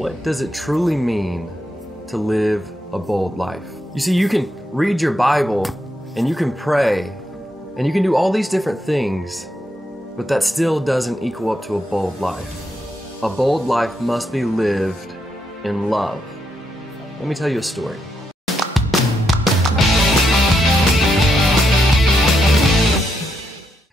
what does it truly mean to live a bold life? You see, you can read your Bible and you can pray and you can do all these different things, but that still doesn't equal up to a bold life. A bold life must be lived in love. Let me tell you a story.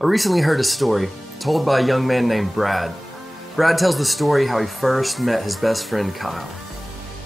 I recently heard a story told by a young man named Brad. Brad tells the story how he first met his best friend Kyle.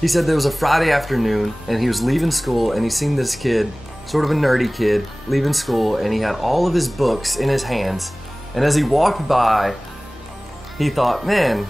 He said there was a Friday afternoon and he was leaving school and he seen this kid, sort of a nerdy kid, leaving school and he had all of his books in his hands. And as he walked by, he thought, man,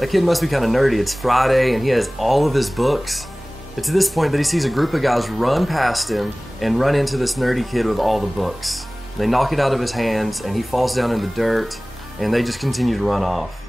that kid must be kind of nerdy. It's Friday and he has all of his books. It's at this point that he sees a group of guys run past him and run into this nerdy kid with all the books. They knock it out of his hands and he falls down in the dirt and they just continue to run off.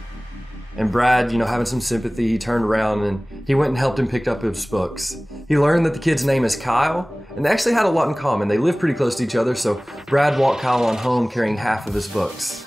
And Brad, you know, having some sympathy, he turned around and he went and helped him pick up his books. He learned that the kid's name is Kyle, and they actually had a lot in common. They lived pretty close to each other, so Brad walked Kyle on home carrying half of his books.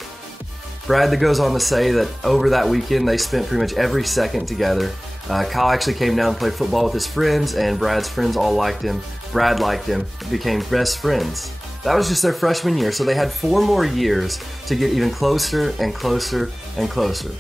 Brad goes on to say that over that weekend they spent pretty much every second together. Uh, Kyle actually came down and played football with his friends, and Brad's friends all liked him. Brad liked him, became best friends. That was just their freshman year, so they had four more years to get even closer and closer and closer.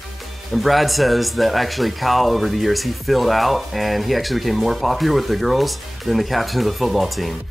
And Brad says that actually Kyle, over the years, he filled out and he actually became more popular with the girls than the captain of the football team.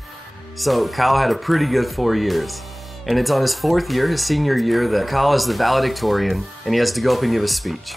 So Kyle had a pretty good four years. And it's on his fourth year, his senior year, that Kyle is the valedictorian and he has to go up and give a speech.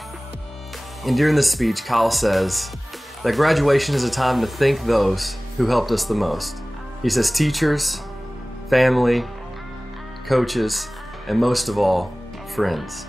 And during the speech, Kyle says that graduation is a time to thank those who helped us the most. He says teachers, family, coaches, and most of all, friends.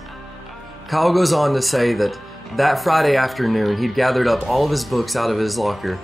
Kyle goes on to say that that Friday afternoon he'd gathered up all of his books out of his locker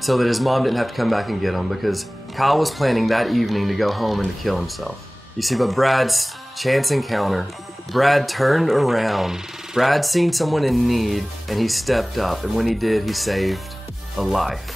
so that his mom didn't have to come back and get them because Kyle was planning that evening to go home and to kill himself. You see, but Brad's chance encounter, Brad turned around. Brad seen someone in need and he stepped up, and when he did, he saved a life.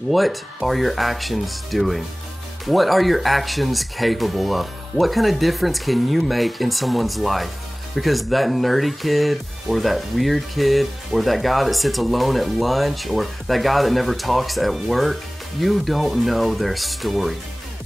What are your actions doing? What are your actions capable of? What kind of difference can you make in someone's life? Because that nerdy kid, or that weird kid, or that guy that sits alone at lunch, or that guy that never talks at work, you don't know their story.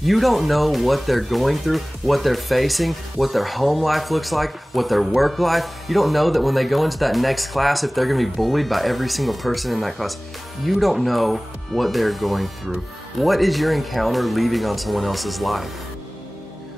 You don't know what they're going through, what they're facing, what their home life looks like, what their work life. You don't know that when they go into that next class, if they're gonna be bullied by every single person in that class. You don't know what they're going through. What is your encounter leaving on someone else's life?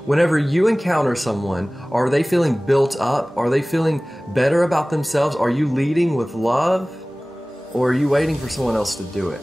Whenever you encounter someone, are they feeling built up? Are they feeling better about themselves? Are you leading with love? Or are you waiting for someone else to do it?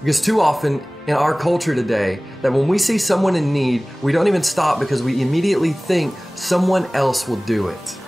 Because too often in our culture today, that when we see someone in need, we don't even stop because we immediately think someone else will do it.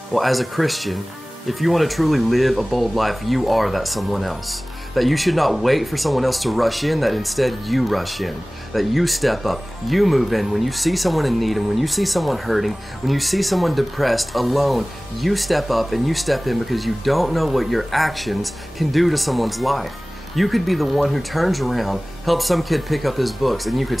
Well, as a Christian, if you want to truly live a bold life, you are that someone else. That you should not wait for someone else to rush in, that instead you rush in. That you step up, you move in. When you see someone in need and when you see someone hurting, when you see someone depressed, alone, you step up and you step in because you don't know what your actions can do to someone's life. You could be the one who turns around, helps some kid pick up his books, and you could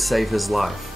save his life.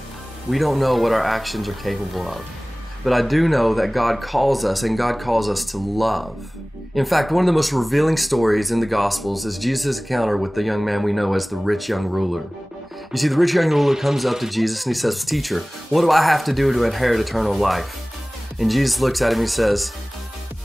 We don't know what our actions are capable of. But I do know that God calls us and God calls us to love. In fact, one of the most revealing stories in the Gospels is Jesus' encounter with the young man we know as the rich young ruler. You see, the rich young ruler comes up to Jesus and he says, Teacher, what do I have to do to inherit eternal life? And Jesus looks at him and says,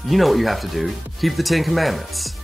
You know what you have to do. Keep the Ten Commandments.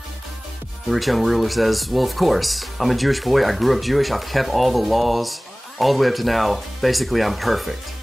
The rich young ruler says, Well, of course. I'm a Jewish boy. I grew up Jewish. I've kept all the laws all the way up to now. Basically, I'm perfect.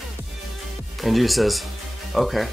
And Jesus says, Okay.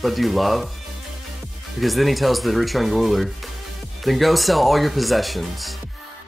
But do you love? Because then he tells the rich young ruler, Then go sell all your possessions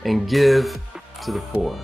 and give to the poor.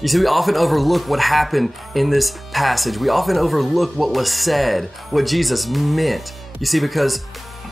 You see, we often overlook what happened in this passage. We often overlook what was said, what Jesus meant. You see, because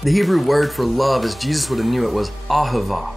the Hebrew word for love, as Jesus would have knew it, was ahava.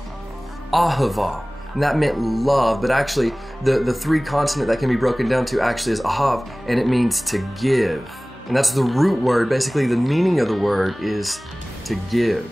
Ahava. And that meant love, but actually the, the three consonant that can be broken down to actually is ahav, and it means to give. And that's the root word. Basically, the meaning of the word is to give.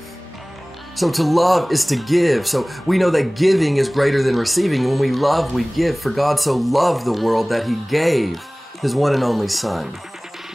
So to love is to give. So we know that giving is greater than receiving. When we love, we give. For God so loved the world that he gave his one and only Son.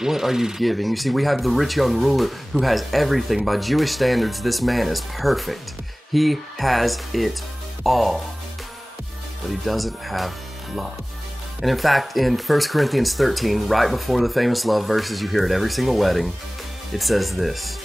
What are you giving? You see, we have the rich young ruler who has everything. By Jewish standards, this man is perfect. He has it all, but he doesn't have love. And in fact, in 1 Corinthians 13, right before the famous love verses you hear at every single wedding, it says this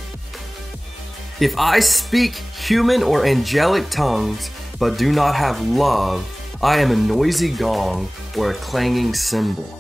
If I speak human or angelic tongues, but do not have love, I am a noisy gong or a clanging cymbal.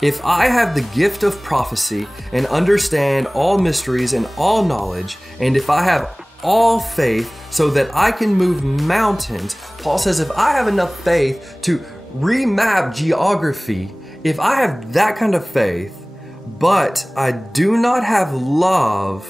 If I have the gift of prophecy and understand all mysteries and all knowledge, and if I have all faith so that I can move mountains, Paul says, if I have enough faith to remap geography, if I have that kind of faith, but I do not have love,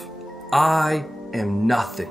I am nothing.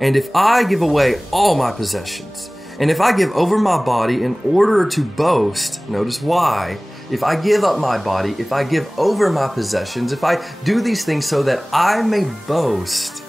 And if I give away all my possessions, and if I give over my body in order to boast, notice why, if I give up my body, if I give over my possessions, if I do these things so that I may boast,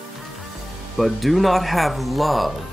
but do not have love,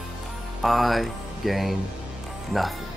I gain nothing.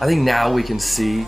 I think now we can see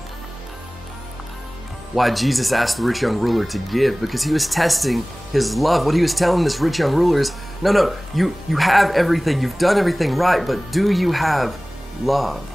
why Jesus asked the rich young ruler to give because he was testing his love. What he was telling this rich young ruler is no, no, you, you have everything, you've done everything right, but do you have love?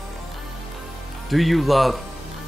Do you love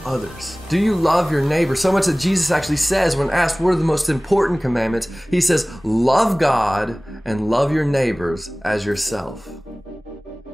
others? Do you love your neighbor? So much that Jesus actually says, when asked what are the most important commandments, he says, Love God and love your neighbors as yourself.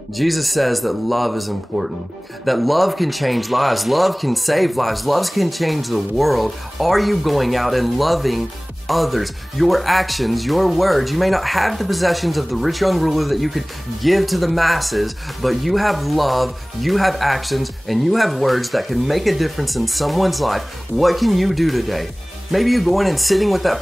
Jesus says that love is important, that love can change lives, love can save lives, love can change the world. Are you going out and loving others, your actions, your words. You may not have the possessions of the rich young ruler that you could give to the masses, but you have love, you have actions, and you have words that can make a difference in someone's life. What can you do today? Maybe you going and sitting with that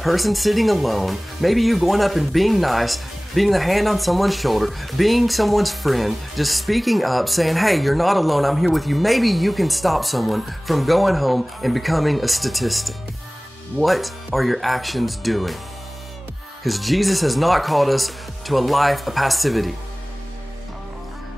person sitting alone. Maybe you going up and being nice, being the hand on someone's shoulder, being someone's friend, just speaking up, saying, Hey, you're not alone, I'm here with you. Maybe you can stop someone from going home and becoming a statistic. What are your actions doing? Because Jesus has not called us to a life of passivity.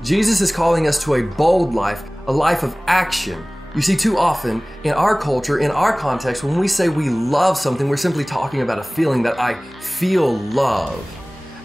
Jesus is calling us to a bold life, a life of action. You see, too often in our culture, in our context, when we say we love something, we're simply talking about a feeling that I feel love.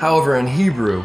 However, in Hebrew,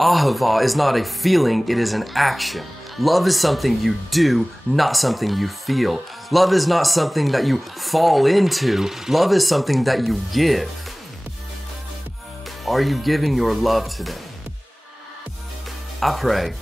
ahava is not a feeling, it is an action. Love is something you do, not something you feel. Love is not something that you fall into. Love is something that you give. Are you giving your love today? I pray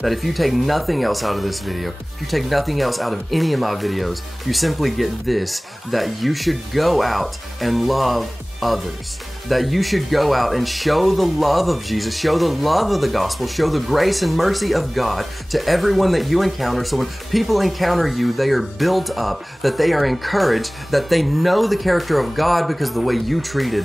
that if you take nothing else out of this video, if you take nothing else out of any of my videos, you simply get this that you should go out and love others. That you should go out and show the love of Jesus, show the love of the gospel, show the grace and mercy of God to everyone that you encounter. So when people encounter you, they are built up, that they are encouraged, that they know the character of God because of the way you treated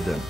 them.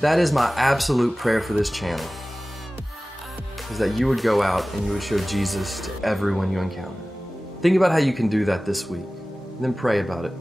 That is my absolute prayer for this channel. Is that you would go out and you would show Jesus to everyone you encounter. Think about how you can do that this week. Then pray about it.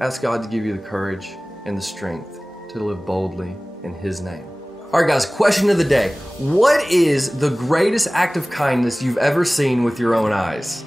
Ask God to give you the courage and the strength to live boldly in His name. All right, guys, question of the day. What is the greatest act of kindness you've ever seen with your own eyes?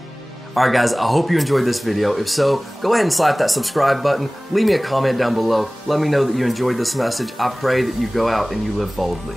All right, guys, I hope you enjoyed this video. If so, go ahead and slap that subscribe button. Leave me a comment down below. Let me know that you enjoyed this message. I pray that you go out and you live boldly.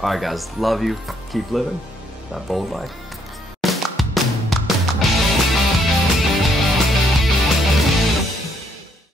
All right, guys, love you. Keep living that bold life.